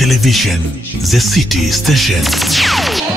Television, the city station.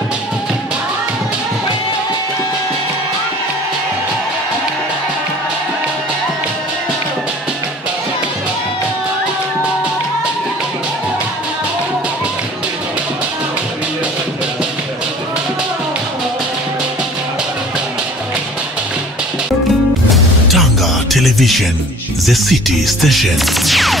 Television, the city station.